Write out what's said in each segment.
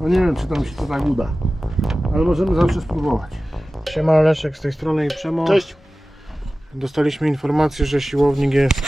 No nie wiem, czy tam się to tak uda. Ale możemy zawsze spróbować. Siema Leszek z tej strony i Przemo. Cześć. Dostaliśmy informację, że siłownik jest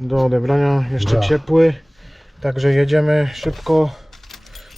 do odebrania, jeszcze Dobra. ciepły. Także jedziemy szybko.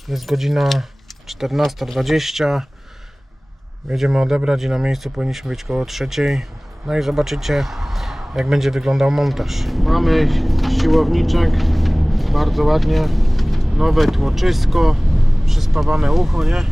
Jest godzina 14.20. Jedziemy odebrać i na miejscu powinniśmy być koło trzeciej. No i zobaczycie jak będzie wyglądał montaż. Mamy siłowniczek, bardzo ładnie. Nowe tłoczysko, przyspawane ucho, nie?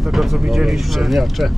Z tego co widzieliśmy Szczelniacze.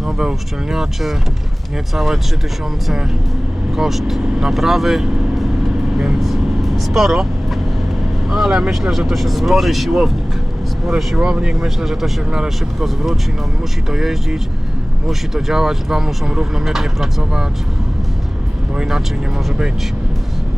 nowe uszczelniacze, niecałe 3000 koszt naprawy, więc sporo, ale myślę, że to się zwróci. Spory siłownik. Spory siłownik, myślę, że to się w miarę szybko zwróci, no musi to jeździć, musi to działać, dwa muszą równomiernie pracować, bo inaczej nie może być.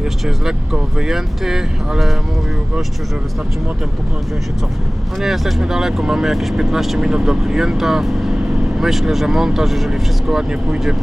Jeszcze jest lekko wyjęty, ale mówił gościu, że wystarczy młotem puknąć i on się cofnie. No nie jesteśmy daleko, mamy jakieś 15 minut do klienta. Myślę, że montaż, jeżeli wszystko ładnie pójdzie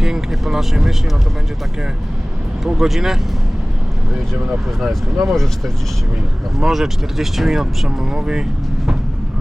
pięknie po naszej myśli, no to będzie takie pół godziny, Wyjedziemy na Poznańską. No może 40 minut. No. może 40 minut Przemo mówi,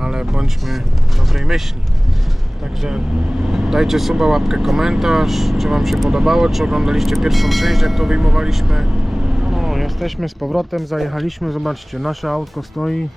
ale bądźmy dobrej myśli. Także dajcie suba, łapkę, komentarz, czy Wam się podobało, czy oglądaliście pierwszą część, jak to wyjmowaliśmy. No, jesteśmy z powrotem, zajechaliśmy, zobaczcie, nasze autko stoi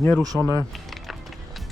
nieruszone.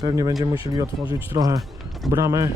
Pewnie będziemy musieli otworzyć trochę bramę.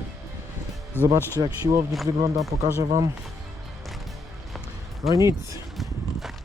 Zobaczcie jak siłownik wygląda, pokażę Wam. No i nic,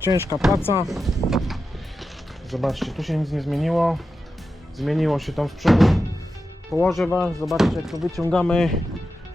ciężka praca. Zobaczcie, tu się nic nie zmieniło. Zmieniło się tam z przodu. Położę Was, zobaczcie jak to wyciągamy,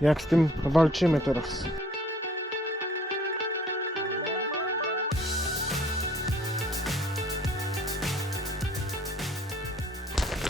jak z tym walczymy teraz.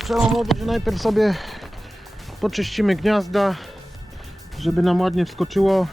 Trzeba mówić, że najpierw sobie poczyścimy gniazda, żeby nam ładnie wskoczyło.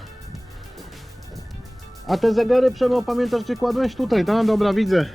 A te zegary Przemo, pamiętasz gdzie kładłeś? Tutaj, tak? Dobra, widzę.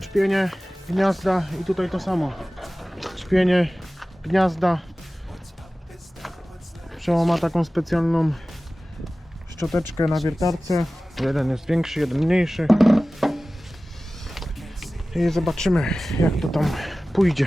Czpienie, gniazda i tutaj to samo. Czpienie, gniazda. Przemo ma taką specjalną szczoteczkę na wiertarce. Jeden jest większy, jeden mniejszy. I zobaczymy jak to tam pójdzie.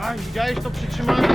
A, widziałeś to przytrzymanie?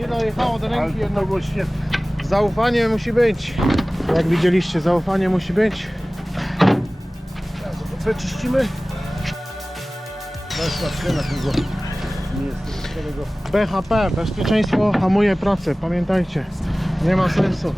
Nie dojechało do ręki Ale jedno. to było świetne. Zaufanie musi być. Jak widzieliście, zaufanie musi być. Teraz to przeczyścimy. Weź łapkę na tego. Nie jest tego. BHP, bezpieczeństwo hamuje pracę, pamiętajcie. Nie ma sensu.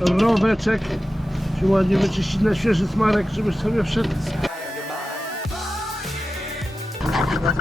Roweczek. Się ładnie wyczyścić na świeży smarek, żebyś sobie wszedł.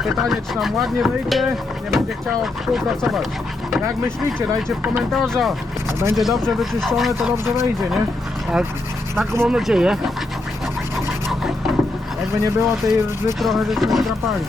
Pytanie, czy nam ładnie wyjdzie, nie będzie chciało współpracować. Jak myślicie, dajcie w komentarzach. Jak będzie dobrze wyczyszczone, to dobrze wejdzie, nie? A taką mam nadzieję. Jakby nie było tej rdzy, trochę żeśmy zdrapali.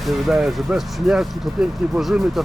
Mi się wydaje, że bez przymiarki to pięknie włożymy, to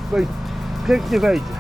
pięknie wejdzie.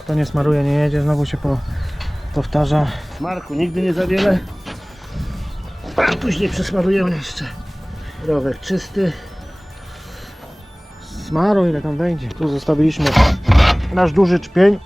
Kto nie smaruje, nie jedzie, znowu się po, powtarza. Smarku nigdy nie za wiele. A później przesmarujemy jeszcze. Rowek czysty. Smaru, ile tam wejdzie. Tu zostawiliśmy nasz duży czpień.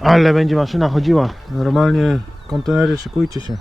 Ale będzie maszyna chodziła. Normalnie kontenery szykujcie się.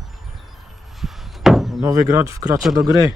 Nowy gracz wkracza do gry.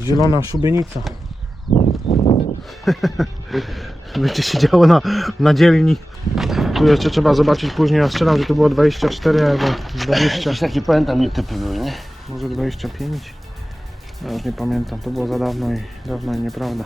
Zielona szubienica. Będzie się działo na, na dzielni. Tu jeszcze trzeba zobaczyć później. Ja strzelam, że tu było 24 albo 20. Jakieś takie pamiętam nie typy były, nie? Może 25? Ja już nie pamiętam, to było za dawno i dawno i nieprawda.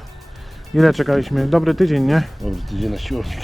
Ile czekaliśmy? Dobry tydzień, nie? Dobry tydzień na siłownik.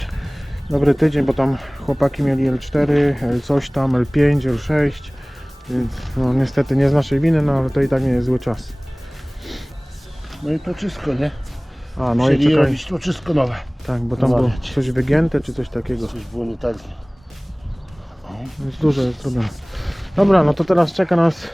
Dobry tydzień, bo tam chłopaki mieli L4, L coś tam, L5, L6. Więc no niestety nie z naszej winy, no ale to i tak nie jest zły czas. No i to wszystko, nie? A no i czekaj, robić to wszystko nowe. tak, bo tam było Zamawiać. coś wygięte czy coś takiego. Coś było nie tak z nim. Więc dużo jest zrobione. Dobra, no to teraz czeka nas,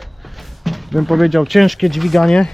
bym powiedział, ciężkie dźwiganie.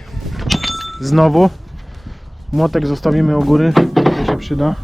Znowu. Młotek zostawimy u góry, to się przyda.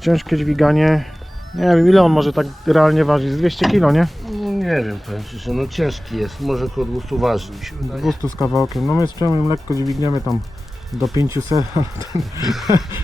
Ciężkie dźwiganie. Nie wiem ile on może tak realnie ważyć, z 200 kg, nie? No, nie wiem, powiem że no ciężki jest, może około 200 waży mi się wydaje. 200 z kawałkiem, no my z Przemem lekko dźwigniemy tam do 500, ale ten...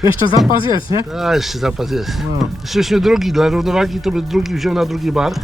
jeszcze zapas jest, nie? A, jeszcze zapas jest. No. Jeszcze drugi, dla równowagi to by drugi wziął na drugi bark,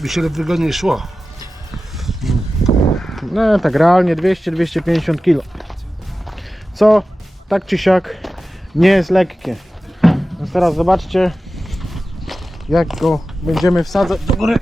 by się wygodniej szło. No tak realnie 200-250 kg. Co tak czy siak nie jest lekkie. Więc teraz zobaczcie jak go będziemy wsadzać do góry.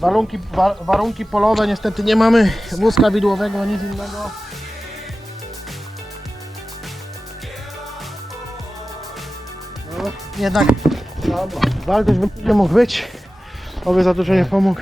Warunki, wa, warunki polowe niestety nie mamy wózka widłowego, nic innego. Jednak Waldoś by nie mógł być. Oby za dużo nie pomógł.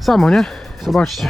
Samo, nie? Zobaczcie.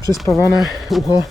Przyspawane ucho.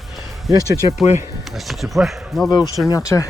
Jeszcze ciepły. Jeszcze ciepłe? Nowe uszczelniacze.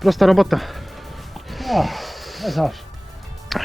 Prosta robota. A, zaś.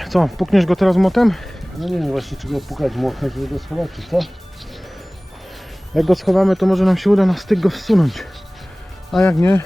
Co, pukniesz go teraz motem? No nie wiem właśnie czego pukać mocno, żeby go schować, czy co? Jak go schowamy, to może nam się uda na styk go wsunąć. A jak nie,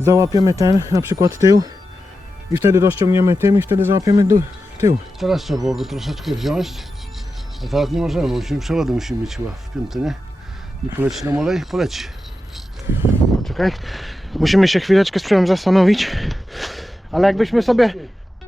załapiemy ten, na przykład tył i wtedy rozciągniemy tym i wtedy załapiemy tył. Teraz trzeba byłoby troszeczkę wziąć, a teraz nie możemy, musimy przewody musimy mieć chyba wpięte, nie? Nie poleci nam olej? Poleci. Poczekaj. Musimy się chwileczkę z Przemem zastanowić. Ale jakbyśmy sobie...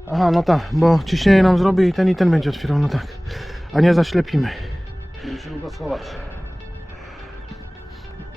Aha, no tak, bo ciśnienie nam zrobi i ten i ten będzie otwierał, no tak. A nie zaślepimy. Musimy go schować.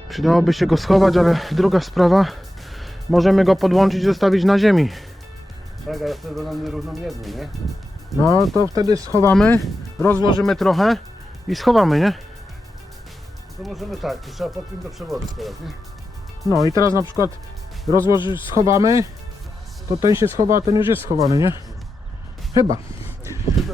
Przydałoby się go schować, ale druga sprawa. Możemy go podłączyć i zostawić na ziemi. Tak, ale wtedy nam nierównomierny, nie? No to wtedy schowamy, rozłożymy trochę i schowamy, nie? To możemy tak, to trzeba podpiąć do przewodu teraz, nie? No i teraz na przykład rozłoży, schowamy, to ten się schowa, a ten już jest schowany, nie? Chyba.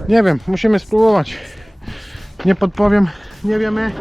Nie wiem, musimy spróbować. Nie podpowiem, nie wiemy,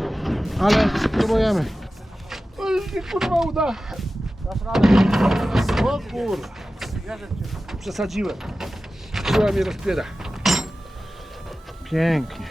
ale spróbujemy. Oj, nie kurwa uda! O kurwa! Przesadziłem. Siła mnie rozpiera. Pięknie.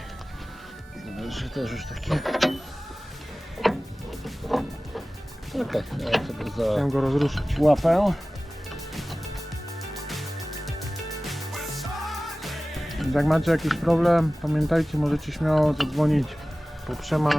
Że też już takie... Okej, ja sobie za Chciałem go rozruszyć. łapę. Jak macie jakiś problem, pamiętajcie, możecie śmiało zadzwonić po Przema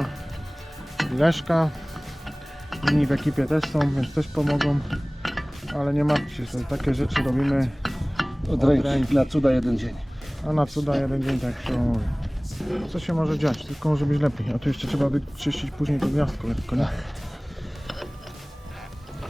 i Leszka. Inni w ekipie też są, więc też pomogą. Ale nie martwcie się, takie rzeczy robimy, Od ręki. Na cuda jeden dzień. a na cuda jeden dzień, tak się mówi. Co się może dziać, tylko może być lepiej. A tu jeszcze trzeba wyczyścić później to gniazdko lekko, nie?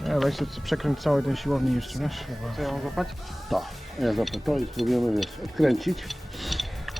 Nie, weź sobie przekręć cały ten siłownik jeszcze, wiesz? Co ja mam złapać? To. Ja złapię to i spróbujemy wiesz, odkręcić.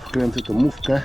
Wkręcę tą mówkę.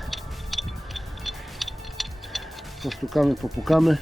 Postukamy, popukamy.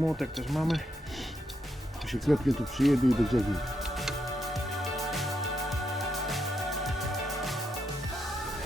Młotek też mamy. Tu się klepnie, tu przyjebie i będzie nim.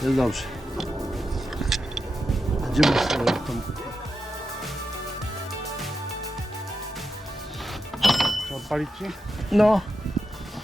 Jest dobrze. Będziemy sobie tam... Trzeba odpalić ci? No.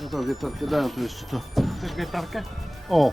No to wietarkę dałem tu jeszcze to. Chcesz wiertarkę? O!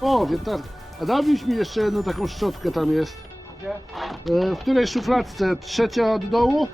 O, wietarkę. A dałbyś mi jeszcze jedną taką szczotkę tam jest. E, W której szufladce? Trzecia od dołu?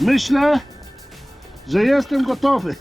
Myślę, że jestem gotowy.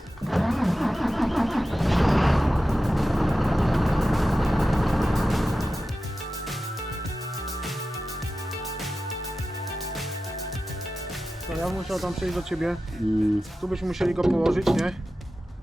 Musiał tam przejść do ciebie. Mm, Tu byśmy musieli go położyć, nie?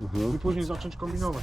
aha. I później zacząć kombinować.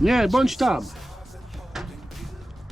Nie, bądź tam.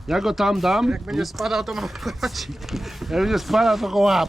Ja go tam dam. Jak będzie spadał, to mam prowadzić. Jak będzie spada, to go łap.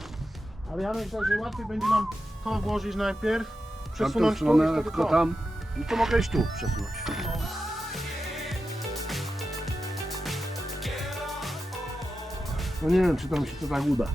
Ale ja myślę, że łatwiej będzie nam to włożyć najpierw, przesunąć tu i wtedy tylko to. tam. No to mogę iść tu przesunąć. No nie wiem, czy tam się to tak uda.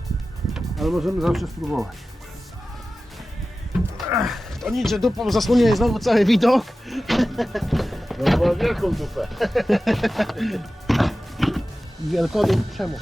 Ale możemy zawsze spróbować. To nic, że dupą zasłonię znowu cały widok. No ma wielką dupę. Wielkodób czemu?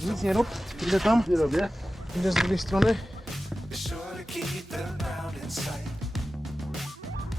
Nic nie rób, idę tam, Nie robię. idę z drugiej strony.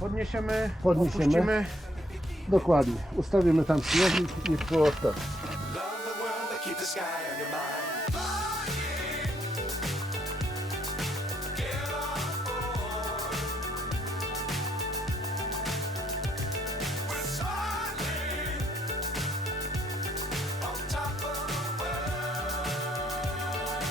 Podniesiemy, Podniesiemy. opuścimy. Dokładnie. Ustawimy tam silnik i po sky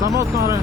Za mocno, ale...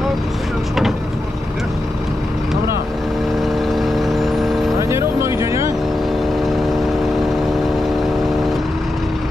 No, to chodzi, nie? Dobra. Ale nierówno idzie, nie?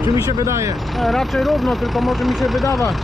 Czy mi się wydaje? E, raczej równo, tylko może mi się wydawać.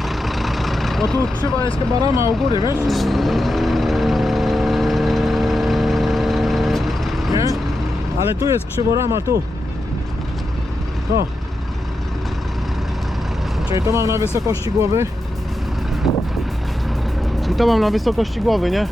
Bo tu krzywa jest chyba rama u góry, wiesz? Nie? Ale tu jest krzyworama, tu. To. Czyli to mam na wysokości głowy. I to mam na wysokości głowy, nie?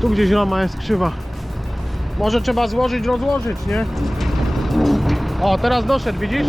Tu gdzieś rama jest krzywa. Może trzeba złożyć, rozłożyć, nie? O, teraz doszedł, widzisz?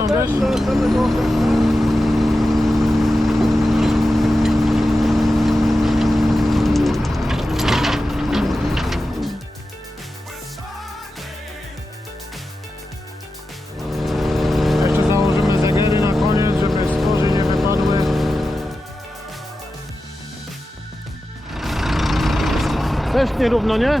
Też nierówno, nie?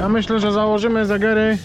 Ja myślę, że założymy zegery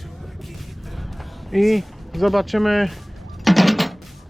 i zobaczymy.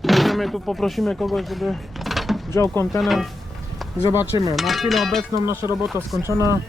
Będziemy tu poprosimy kogoś, żeby wziął kontener zobaczymy. Na chwilę obecną nasza robota skończona.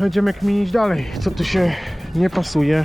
Będziemy kminić dalej, co tu się nie pasuje.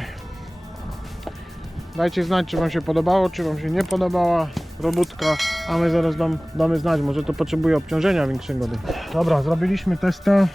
Dajcie znać, czy Wam się podobało, czy Wam się nie podobała robótka, a my zaraz dam, damy znać, może to potrzebuje obciążenia większego. Dobra, zrobiliśmy testa,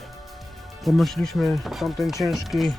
podnosiliśmy tamten ciężki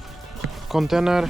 kontener.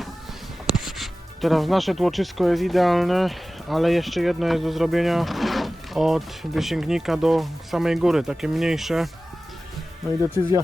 Teraz nasze tłoczysko jest idealne, ale jeszcze jedno jest do zrobienia od wysięgnika do samej góry, takie mniejsze. No i decyzja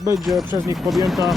będzie przez nich podjęta,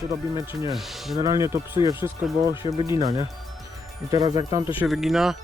czy robimy, czy nie. Generalnie to psuje wszystko, bo się wygina, nie? I teraz jak tamto się wygina,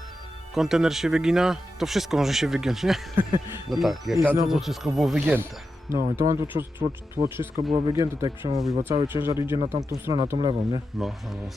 kontener się wygina, to wszystko może się wygiąć, nie? No I- tak, jak i tam znowu- to wszystko było wygięte. No i to mam tu tło- tło- tłoczysko było wygięte, tak jak przemówi, bo cały ciężar idzie na tamtą stronę, na tą lewą, nie? No,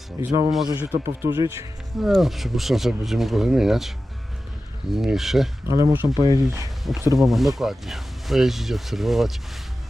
no, I znowu może się to powtórzyć, no przypuszczam, że będziemy go wymieniać. Mniejszy. ale muszą pojeździć, obserwować. Dokładnie. Pojeździć, obserwować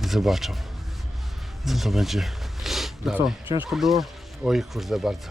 i zobaczą, co to będzie To co, dalej. ciężko było? Oj kurde, bardzo.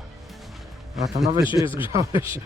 A tam nawet się nie zgrzałeś.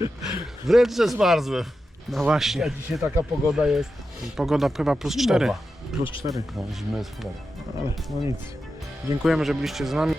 Wręcz, że zmarzłem. No właśnie. A dzisiaj taka pogoda jest. Pogoda chyba plus 4. Zimowa. Plus 4. No, zimno jest w cholerę. Ale no nic. Dziękujemy, że byliście z nami.